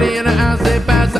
Everybody in the house, they pass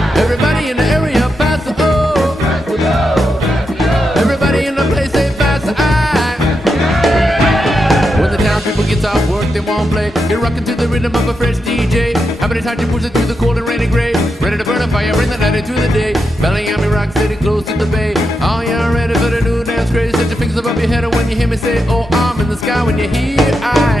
Everybody in the area, pass the O. Pass. Everybody in the place, say pass the eye. Pass the eye. When the townspeople gets off work, they wanna play. You're rocking to the rhythm of a fresh DJ. How many times you push it through the cold and rainy gray? Ready to burn a fire, bring the night into the day. Bellingham, Rock City, close to the bay. All y'all ready for the new dance craze? Set your fingers above your head and when you hear me say, Oh, I'm in the sky. When you hear I,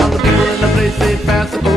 all the people in the place say, Pass the oh.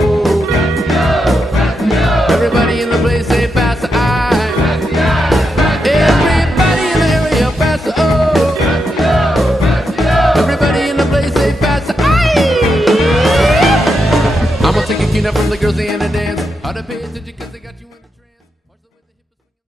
I'm gonna take a now from the girls in the dance. How to pay attention, cause they got you in.